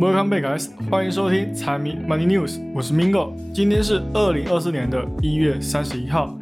Welcome back, guys！欢迎收听财迷 Money News，我是 Mingo。今天是二零二四年的一月三十一号。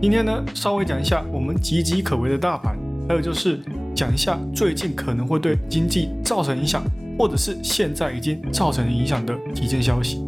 今天呢，稍微讲一下我们岌岌可危的大盘，还有就是讲一下最近可能会对经济造成影响，或者是现在已经造成影响的几件消息。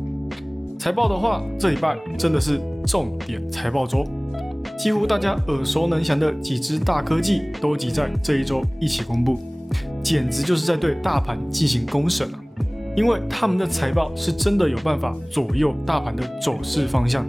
财报的话，这礼拜真的是重点财报周，几乎大家耳熟能详的几只大科技都挤在这一周一起公布，简直就是在对大盘进行公审啊！因为他们的财报是真的有办法左右大盘的走势方向，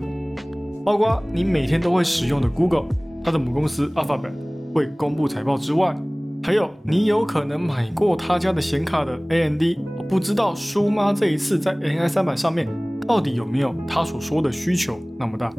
包括你每天都会使用的 Google，它的母公司 Alphabet 会公布财报之外，还有你有可能买过他家的显卡的 AMD，不知道苏妈这一次在 n i 三百上面到底有没有他所说的需求那么大？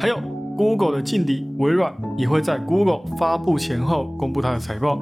还有 Google 的劲敌微软也会在 Google 发布前后公布它的财报。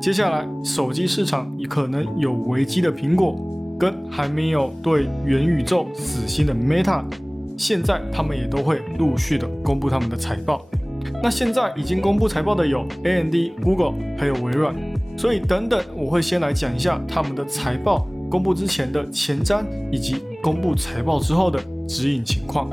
接下来，手机市场可能有危机的苹果，跟还没有对元宇宙死心的 Meta，现在他们也都会陆续的公布他们的财报。那现在已经公布财报的有 AMD、Google 还有微软，所以等等我会先来讲一下他们的财报公布之前的前瞻，以及公布财报之后的指引情况。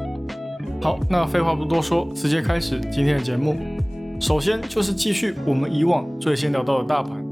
好，那废话不多说，直接开始今天的节目。首先就是继续我们以往最先聊到的大盘，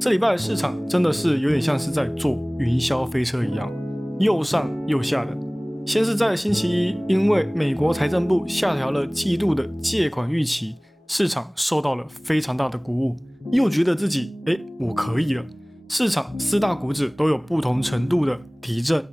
这礼拜的市场真的是有点像是在坐云霄飞车一样，又上又下的。先是在星期一，因为美国财政部下调了季度的借款预期，市场受到了非常大的鼓舞，又觉得自己哎我可以了。市场四大股指都有不同程度的提振。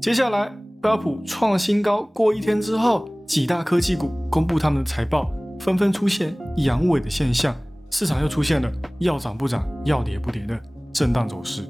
接下来标普创新高过一天之后，几大科技股公布他们的财报。纷纷出现阳痿的现象，市场又出现了要涨不涨、要跌不跌的震荡走势。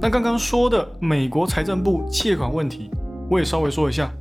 那刚刚说的美国财政部借款问题，我也稍微说一下，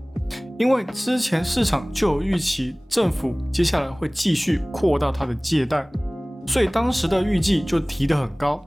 因为之前市场就有预期政府接下来会继续扩大它的借贷，所以当时的预计就提得很高，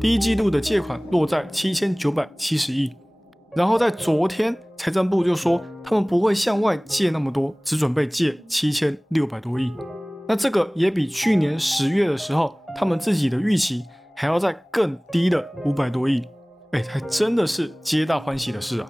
第一季度的借款落在七千九百七十亿。然后在昨天，财政部就说他们不会向外借那么多，只准备借七千六百多亿。那这个也比去年十月的时候他们自己的预期还要再更低的五百多亿。哎，还真的是皆大欢喜的事啊！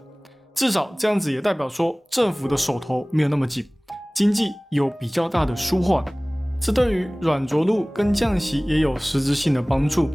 至少这样子也代表说政府的手头没有那么紧，经济有比较大的舒缓。这对于软着陆跟降息也有实质性的帮助。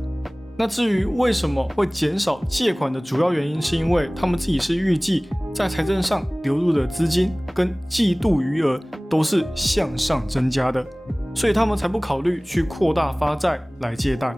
那至于为什么会减少借款的主要原因，是因为他们自己是预计在财政上流入的资金跟季度余额都是向上增加的，所以他们才不考虑去扩大发债来借贷。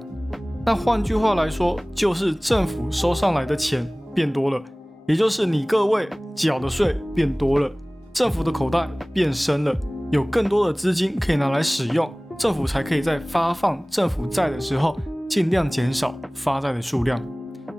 那换句话来说，就是政府收上来的钱变多了，也就是你各位缴的税变多了，政府的口袋变深了，有更多的资金可以拿来使用，政府才可以在发放政府债的时候。尽量减少发债的数量，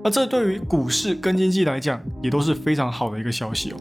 那这对于股市跟经济来讲也都是非常好的一个消息哦。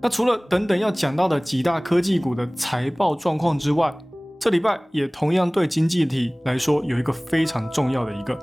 那除了等等要讲到的几大科技股的财报状况之外，这礼拜也同样对经济体来说有一个非常重要的一个，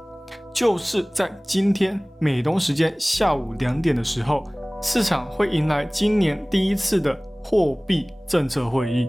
就是在今天美东时间下午两点的时候，市场会迎来今年第一次的货币政策会议。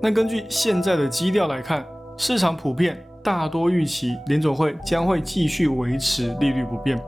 那根据现在的基调来看，市场普遍。大多预期联总会将会继续维持利率不变，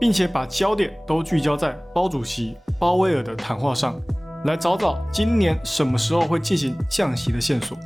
并且把焦点都聚焦在包主席鲍威尔的谈话上，来找找今年什么时候会进行降息的线索。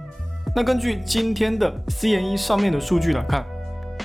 那根据今天的 CME 上面的数据来看，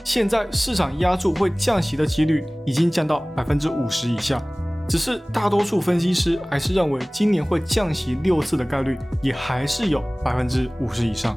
现在市场压住会降息的几率已经降到百分之五十以下，只是大多数分析师还是认为今年会降息六次的概率也还是有百分之五十以上。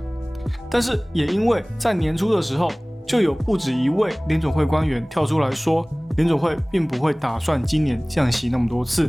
但是也因为在年初的时候，就有不止一位联总会官员跳出来说，联总会并不会打算今年降息那么多次，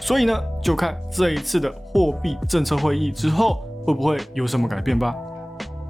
所以呢，就看这一次的货币政策会议之后会不会有什么改变吧。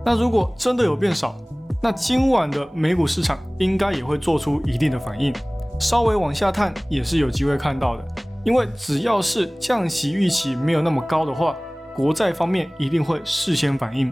那如果真的有变少，那今晚的美股市场应该也会做出一定的反应，稍微往下探也是有机会看到的，因为只要是降息预期没有那么高的话，国债方面一定会事先反应。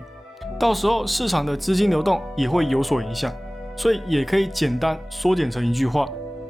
到时候市场的资金流动也会有所影响，所以也可以简单缩减成一句话，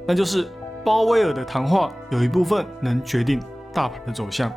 那就是鲍威尔的谈话有一部分能决定大盘的走向。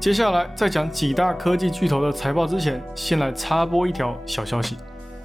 接下来在讲几大科技巨头的财报之前，先来插播一条小消息。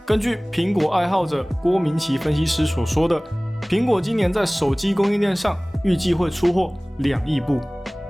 根据苹果爱好者郭明奇分析师所说的，苹果今年在手机供应链上预计会出货两亿部，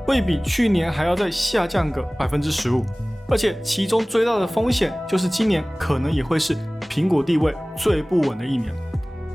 会比去年还要再下降个百分之十五。而且其中最大的风险就是今年可能也会是苹果地位最不稳的一年，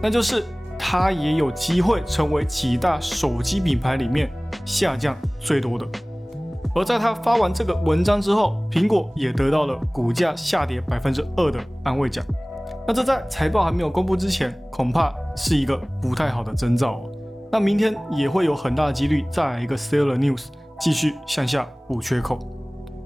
那就是它也有机会成为几大手机品牌里面下降最多的。而在他发完这个文章之后，苹果也得到了股价下跌百分之二的安慰奖。那这在财报还没有公布之前，恐怕是一个不太好的征兆哦。那明天也会有很大的几率再来一个 seller news，继续向下补缺口。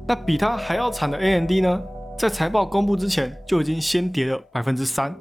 那比它还要惨的 AMD 呢，在财报公布之前就已经先跌了百分之三，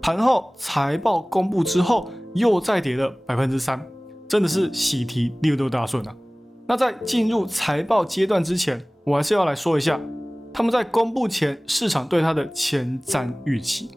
盘后财报公布之后又再跌了百分之三，真的是喜提六六大顺啊！那在进入财报阶段之前，我还是要来说一下，他们在公布前市场对它的前瞻预期。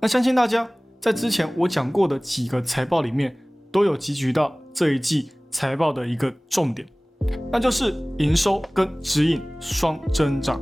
那相信大家在之前我讲过的几个财报里面，都有汲取到这一季财报的一个重点。那就是营收跟指引双增长，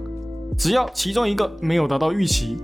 只要其中一个没有达到预期，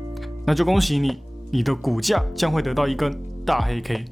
那就恭喜你，你的股价将会得到一根大黑 K。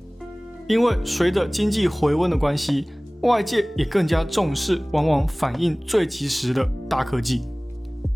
因为随着经济回温的关系，外界也更加重视往往反应最及时的大科技，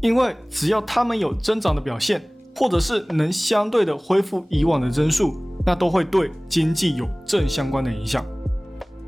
因为只要他们有增长的表现，或者是能相对的恢复以往的增速，那都会对经济有正相关的影响。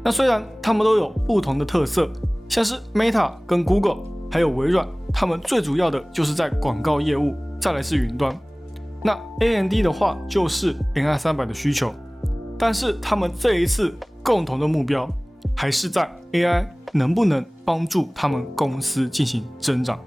那虽然他们都有不同的特色。像是 Meta 跟 Google 还有微软，他们最主要的就是在广告业务，再来是云端。那 AMD 的话就是 MI 三百的需求，但是他们这一次共同的目标还是在 AI 能不能帮助他们公司进行增长，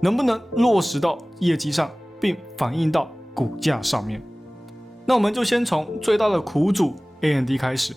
能不能落实到业绩上，并反映到股价上面。那我们就先从最大的苦主 AMD 开始，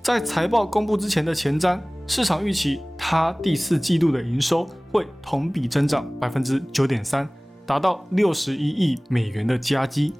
在财报公布之前的前瞻。市场预期它第四季度的营收会同比增长百分之九点三，达到六十一亿美元的加基。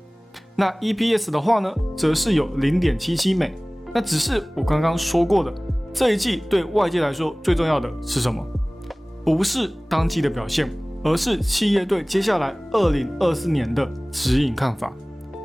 那 EPS 的话呢，则是有零点七七美。那只是我刚刚说过的，这一季对外界来说最重要的是什么？不是当季的表现，而是企业对接下来二零二四年的指引看法。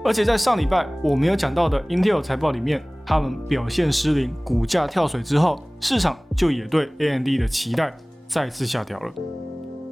而且在上礼拜我没有讲到的 Intel 财报里面。他们表现失灵，股价跳水之后，市场就也对 AMD 的期待再次下调了。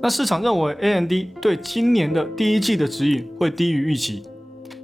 那市场认为 AMD 对今年的第一季的指引会低于预期，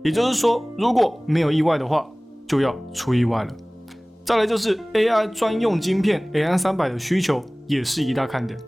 也就是说，如果没有意外的话，就要出意外了。再来就是 AI 专用晶片 AI 三百的需求也是一大看点，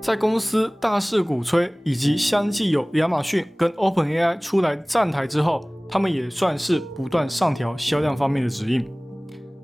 在公司大肆鼓吹，以及相继有亚马逊跟 OpenAI 出来站台之后，他们也算是不断上调销量方面的指引。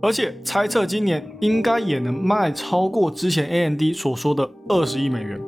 而且猜测今年应该也能卖超过之前 AMD 所说的二十亿美元，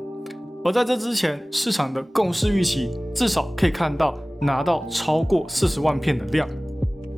而在这之前，市场的共识预期至少可以看到拿到超过四十万片的量。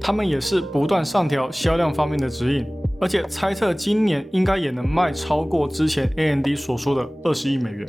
他们也是不断上调销量方面的指引，而且猜测今年应该也能卖超过之前 AMD 所说的二十亿美元。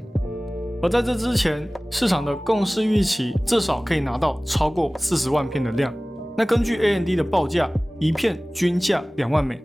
而在这之前，市场的共识预期至少可以拿到超过四十万片的量。那根据 AMD 的报价。一片均价两万美，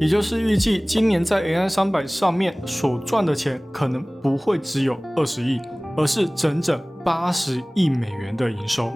也就是预计今年在 AI 三百上面所赚的钱可能不会只有二十亿，而是整整八十亿美元的营收。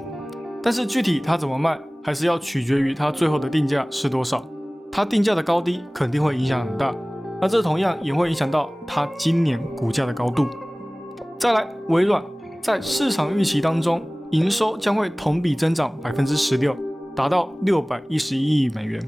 但是具体它怎么卖，还是要取决于它最后的定价是多少。它定价的高低肯定会影响很大，那这同样也会影响到它今年股价的高度。再来，微软在市场预期当中，营收将会同比增长百分之十六。达到六百一十一亿美元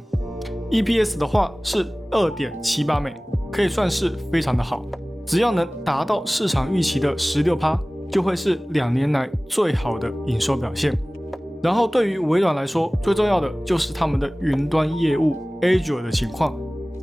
，EPS 的话是二点七八美，可以算是非常的好。只要能达到市场预期的十六趴，就会是两年来最好的营收表现。然后对于微软来说，最重要的就是他们的云端业务 Azure 的情况，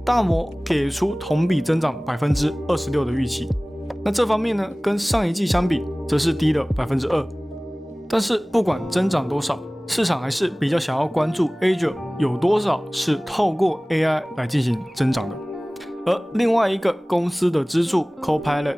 大摩给出同比增长百分之二十六的预期。那这方面呢，跟上一季相比，则是低了百分之二。但是不管增长多少，市场还是比较想要关注 Azure 有多少是透过 AI 来进行增长的，而另外一个公司的支柱 Copilot，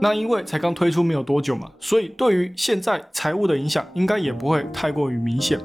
那因为才刚推出没有多久嘛，所以对于现在财务的影响应该也不会太过于明显。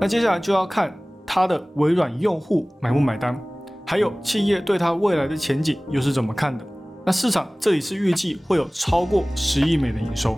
那接下来就要看它的微软用户买不买单，还有企业对它未来的前景又是怎么看的。那市场这里是预计会有超过十亿美的营收，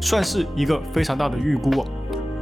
算是一个非常大的预估哦。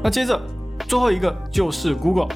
那接着。最后一个就是 Google，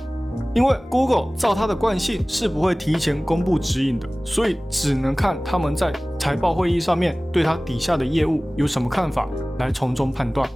因为 Google 照它的惯性是不会提前公布指引的，所以只能看他们在财报会议上面对它底下的业务有什么看法，来从中判断。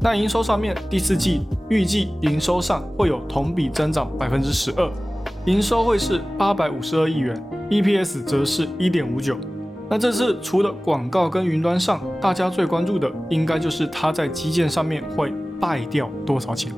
那营收上面，第四季预计营收上会有同比增长百分之十二，营收会是八百五十二亿元，EPS 则是一点五九。那这次除了广告跟云端上，大家最关注的应该就是它在基建上面会败掉多少钱。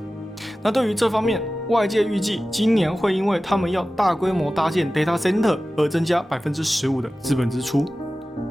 那对于这方面，外界预计今年会因为他们要大规模搭建 data center 而增加百分之十五的资本支出，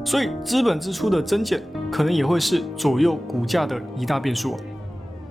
所以资本支出的增减可能也会是左右股价的一大变数。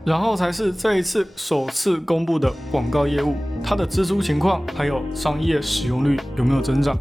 然后才是这一次首次公布的广告业务，它的支出情况还有商业使用率有没有增长？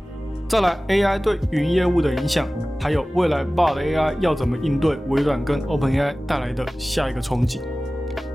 再来 AI 对云业务的影响，还有未来 Bard AI 要怎么应对微软跟 OpenAI 带来的下一个冲击？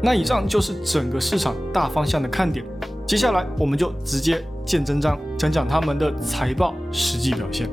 那以上就是整个市场大方向的看点，接下来我们就直接见真章，讲讲他们的财报实际表现。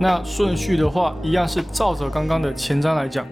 那顺序的话，一样是照着刚刚的前瞻来讲，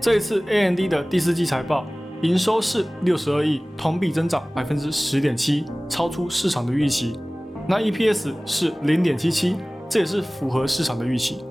这一次 AMD 的第四季财报，营收是六十二亿，同比增长百分之十点七，超出市场的预期。那 EPS 是零点七七，这也是符合市场的预期。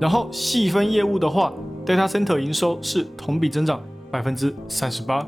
然后细分业务的话，Data Center 营收是同比增长百分之三十八。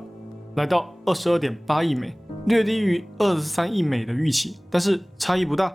来到二十二点八亿美，略低于二十三亿美的预期，但是差异不大。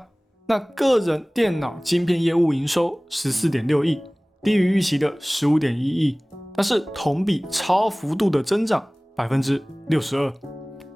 那个人电脑晶片业务营收十四点六亿，低于预期的十五点一亿，但是同比超幅度的增长百分之六十二。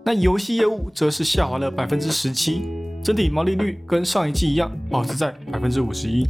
那游戏业务则是下滑了百分之十七，整体毛利率跟上一季一样，保持在百分之五十一。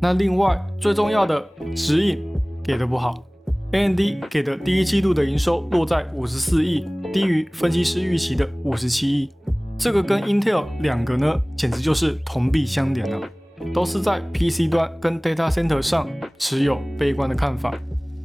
那另外最重要的指引给的不好。AMD 给的第一季度的营收落在五十四亿，低于分析师预期的五十七亿。这个跟 Intel 两个呢，简直就是同病相怜了，都是在 PC 端跟 Data Center 上持有悲观的看法。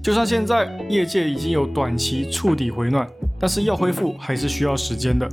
就算现在业界已经有短期触底回暖，但是要恢复还是需要时间的。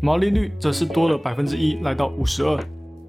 毛利率则是多了百分之一，来到五十二。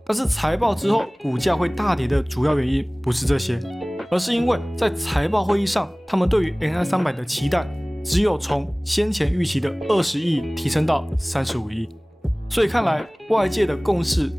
但是财报之后股价会大跌的主要原因不是这些。而是因为在财报会议上，他们对于 N I 三百的期待只有从先前预期的二十亿提升到三十五亿，所以看来外界的共识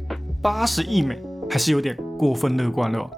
八十亿美还是有点过分乐观了。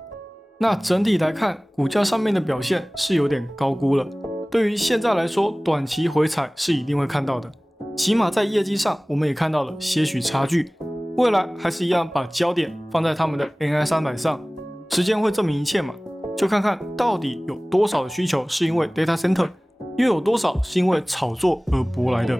那整体来看，股价上面的表现是有点高估了。对于现在来说，短期回踩是一定会看到的，起码在业绩上我们也看到了些许差距。未来还是一样把焦点放在他们的 N I 三百上，时间会证明一切嘛。就看看到底有多少的需求是因为 data center，又有多少是因为炒作而博来的。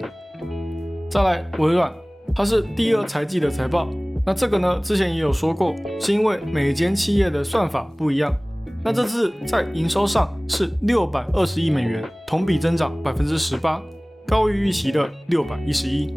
再来，微软，它是第二财季的财报。那这个呢，之前也有说过，是因为每间企业的算法不一样。那这次在营收上是六百二十亿美元，同比增长百分之十八，高于预期的六百一十一。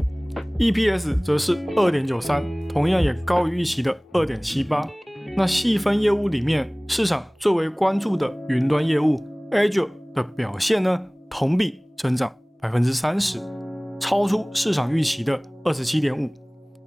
EPS 则是二点九三，同样也高于预期的二点七八。那细分业务里面，市场最为关注的云端业务 Azure 的表现呢，同比增长百分之三十，超出市场预期的二十七点五。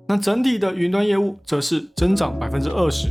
那整体的云端业务则是增长百分之二十。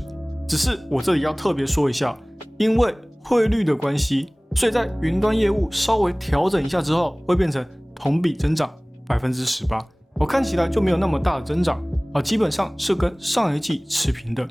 只是我这里要特别说一下，因为汇率的关系，所以在云端业务稍微调整一下之后，会变成同比增长百分之十八。我看起来就没有那么大的增长啊，基本上是跟上一季持平的。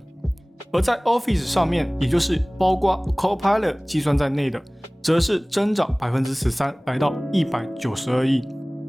而在 Office 上面，也就是包括 Copilot 计算在内的，则是增长百分之十三，来到一百九十二亿。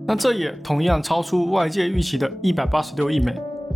那这也同样超出外界预期的一百八十六亿美。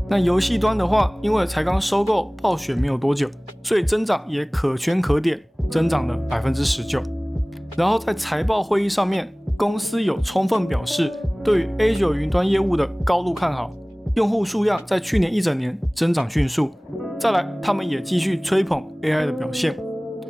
那游戏端的话，因为才刚收购暴雪没有多久，所以增长也可圈可点，增长了百分之十九。然后在财报会议上面，公司有充分表示对于 Azure 云端业务的高度看好，用户数量在去年一整年增长迅速。再来，他们也继续吹捧 AI 的表现。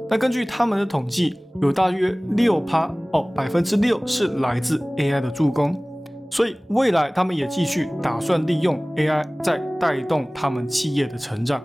那根据他们的统计，有大约六趴哦，百分之六是来自 AI 的助攻。所以未来他们也继续打算利用 AI 在带动他们企业的成长。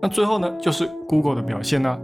那最后呢，就是 Google 的表现呢，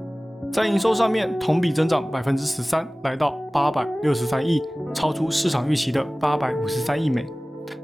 在营收上面同比增长百分之十三，来到八百六十三亿，超出市场预期的八百五十三亿美。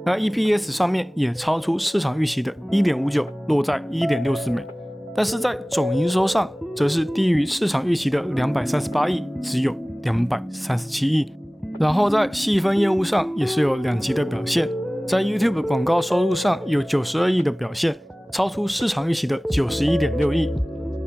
那 EPS 上面也超出市场预期的1.59，落在1.64美，但是在总营收上则是低于市场预期的238亿，只有237亿。然后在细分业务上也是有两极的表现，在 YouTube 广告收入上有九十二亿的表现，超出市场预期的九十一点六亿。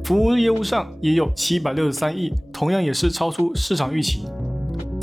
服务业务上也有七百六十三亿，同样也是超出市场预期。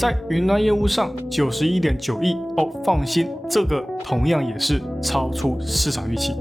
在云端业务上九十一点九亿哦，放心，这个同样也是超出市场预期。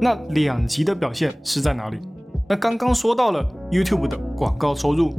那两极的表现是在哪里？那刚刚说到了 YouTube 的广告收入，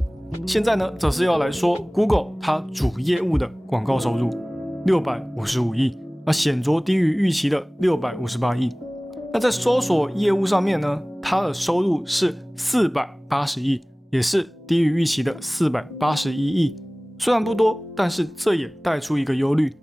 现在呢，则是要来说 Google 它主业务的广告收入，六百五十五亿，那显著低于预期的六百五十八亿。那在搜索业务上面呢，它的收入是四百八十亿，也是低于预期的四百八十一亿。虽然不多，但是这也带出一个忧虑，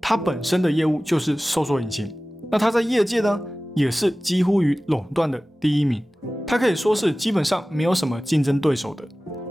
它本身的业务就是搜索引擎，那它在业界呢也是几乎于垄断的第一名，它可以说是基本上没有什么竞争对手的，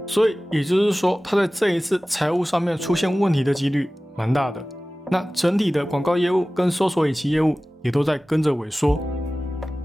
所以也就是说，它在这一次财务上面出现问题的几率蛮大的。那整体的广告业务跟搜索引擎业务也都在跟着萎缩，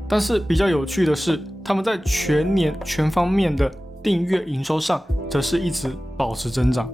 但是比较有趣的是，他们在全年全方面的订阅营收上，则是一直保持增长。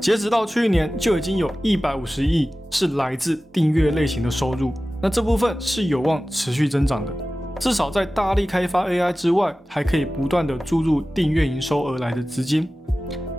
截止到去年，就已经有一百五十亿是来自订阅类型的收入，那这部分是有望持续增长的。至少在大力开发 AI 之外，还可以不断的注入订阅营收而来的资金。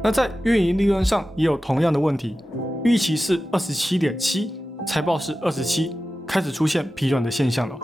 那在运营利润上也有同样的问题，预期是二十七点七，财报是二十七，开始出现疲软的现象了。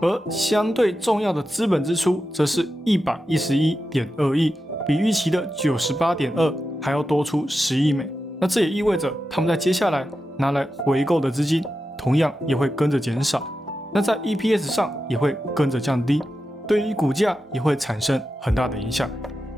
而相对重要的资本支出则是一百一十一点二亿，比预期的九十八点二还要多出十亿美。那这也意味着他们在接下来拿来回购的资金，同样也会跟着减少。那在 EPS 上也会跟着降低，对于股价也会产生很大的影响。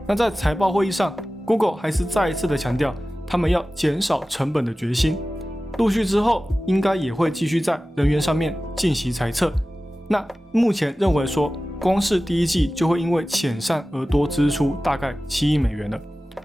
那在财报会议上，Google 还是再一次的强调他们要减少成本的决心。陆续之后，应该也会继续在人员上面进行裁撤。那目前认为说，光是第一季就会因为遣散而多支出大概七亿美元了。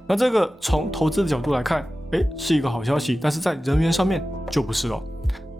那这个从投资的角度来看，诶，是一个好消息，但是在人员上面就不是了。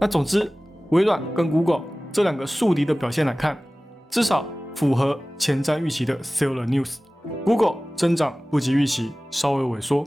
那总之，微软跟 Google 这两个宿敌的表现来看，至少符合前瞻预期的 Seller News。Google 增长不及预期，稍微萎缩；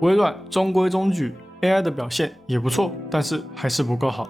微软中规中矩，AI 的表现也不错，但是还是不够好。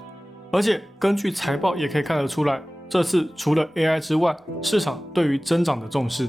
而且根据财报也可以看得出来，这次除了 AI 之外，市场对于增长的重视，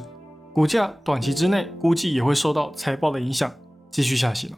股价短期之内估计也会受到财报的影响，继续下行了。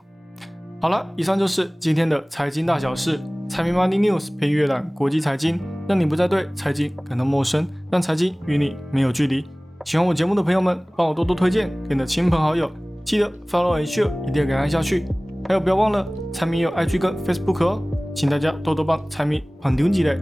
好了，以上就是今天的财经大小事。财迷 Money News 配阅览国际财经，让你不再对财经感到陌生，让财经与你没有距离。喜欢我节目的朋友们，帮我多多推荐给你的亲朋好友，记得 Follow and Share，一定要给按下去。还有，不要忘了财迷有 IG 跟 Facebook 哦，请大家多多帮财迷捧丢几嘞。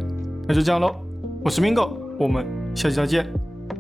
那就这样喽，我是 Mingo，我们下期再见，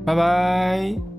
拜拜。